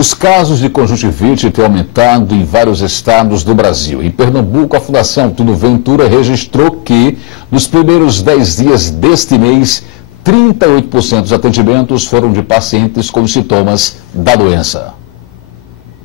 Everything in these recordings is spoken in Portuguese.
Os casos de conjuntivite têm aumentado em vários estados do Brasil. Em Pernambuco, a Fundação Tudo Ventura registrou que, nos primeiros 10 dias deste mês, 38% dos atendimentos foram de pacientes com sintomas da doença.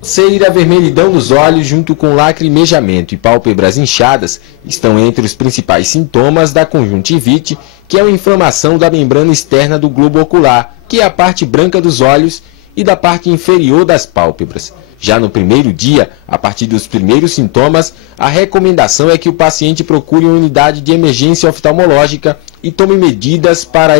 Ceira, vermelhidão nos olhos, junto com lacrimejamento e pálpebras inchadas, estão entre os principais sintomas da conjuntivite, que é uma inflamação da membrana externa do globo ocular, que é a parte branca dos olhos e da parte inferior das pálpebras. Já no primeiro dia, a partir dos primeiros sintomas, a recomendação é que o paciente procure uma unidade de emergência oftalmológica e tome medidas para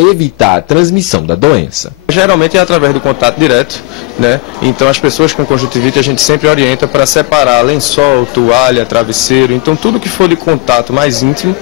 evitar a transmissão da doença. Geralmente é através do contato direto, né? Então as pessoas com conjuntivite a gente sempre orienta para separar lençol, toalha, travesseiro, então tudo que for de contato mais íntimo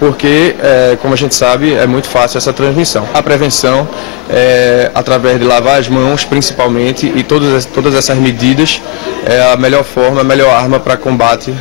porque, é, como a gente sabe, é muito fácil essa transmissão. A prevenção, é, através de lavar as mãos, principalmente, e todas, todas essas medidas, é a melhor forma, a melhor arma para combate,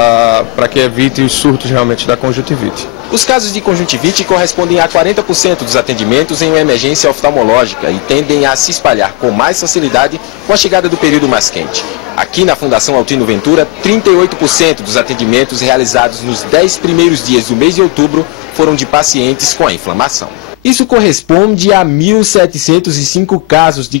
para que evite os surtos realmente da conjuntivite. Os casos de conjuntivite correspondem a 40% dos atendimentos em uma emergência oftalmológica e tendem a se espalhar com mais facilidade com a chegada do período mais quente. Aqui na Fundação Altino Ventura, 38% dos atendimentos realizados nos 10 primeiros dias do mês de outubro foram de pacientes com a inflamação. Isso corresponde a 1.705 casos de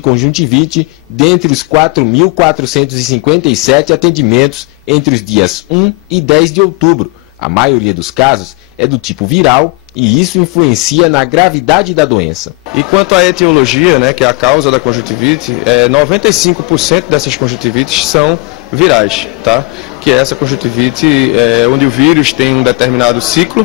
conjuntivite, dentre os 4.457 atendimentos entre os dias 1 e 10 de outubro. A maioria dos casos é do tipo viral e isso influencia na gravidade da doença. E quanto à etiologia, né, que é a causa da conjuntivite, é, 95% dessas conjuntivites são virais, tá? Que é essa conjuntivite é, onde o vírus tem um determinado ciclo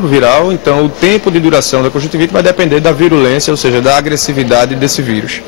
viral, então o tempo de duração da conjuntivite vai depender da virulência, ou seja, da agressividade desse vírus.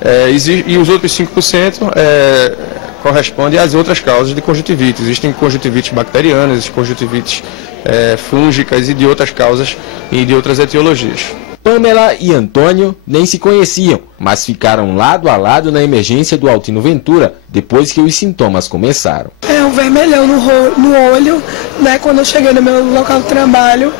É, e os outros 5% é, correspondem às outras causas de conjuntivite. Existem conjuntivites bacterianas, conjuntivites é, fúngicas e de outras causas e de outras etiologias. Pamela e Antônio nem se conheciam, mas ficaram lado a lado na emergência do Altino Ventura depois que os sintomas começaram. É um vermelhão no, no olho, né? Quando eu cheguei no meu local de trabalho,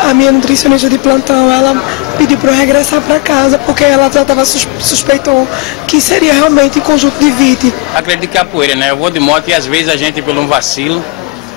a minha nutricionista de plantão, ela pediu para eu regressar para casa porque ela já estava suspeitou que seria realmente conjunto de vite. Acredito que é a poeira, né? Eu vou de moto e às vezes a gente, pelo um vacilo,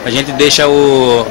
a gente deixa o,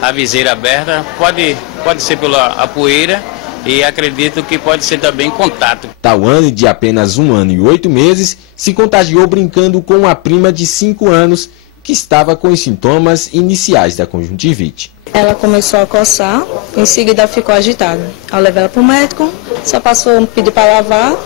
a viseira aberta, pode, pode ser pela a poeira e acredito que pode ser também contato. Tawane, de apenas um ano e oito meses, se contagiou brincando com uma prima de cinco anos que estava com os sintomas iniciais da conjuntivite. Ela começou a coçar, em seguida ficou agitada. Eu levei ela para o médico, só passou, pediu para lavar,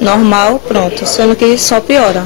normal, pronto, sendo que só piora.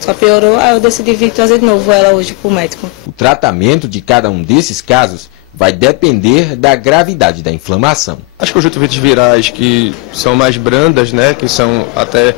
Só piorou, aí eu decidi vir trazer de novo ela hoje para o médico. O tratamento de cada um desses casos vai depender da gravidade da inflamação. As conjuntivites virais que são mais brandas, né, que são até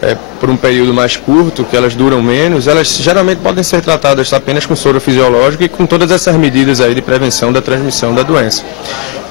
é, por um período mais curto, que elas duram menos, elas geralmente podem ser tratadas apenas com soro fisiológico e com todas essas medidas aí de prevenção da transmissão da doença.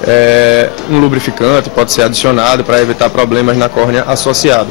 É, um lubrificante pode ser adicionado para evitar problemas na córnea associado.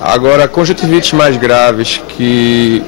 Agora, conjuntivites mais graves que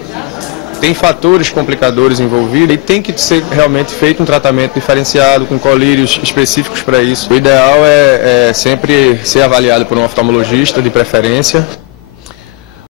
tem fatores complicadores envolvidos e tem que ser realmente feito um tratamento diferenciado, com colírios específicos para isso. O ideal é, é sempre ser avaliado por um oftalmologista de preferência.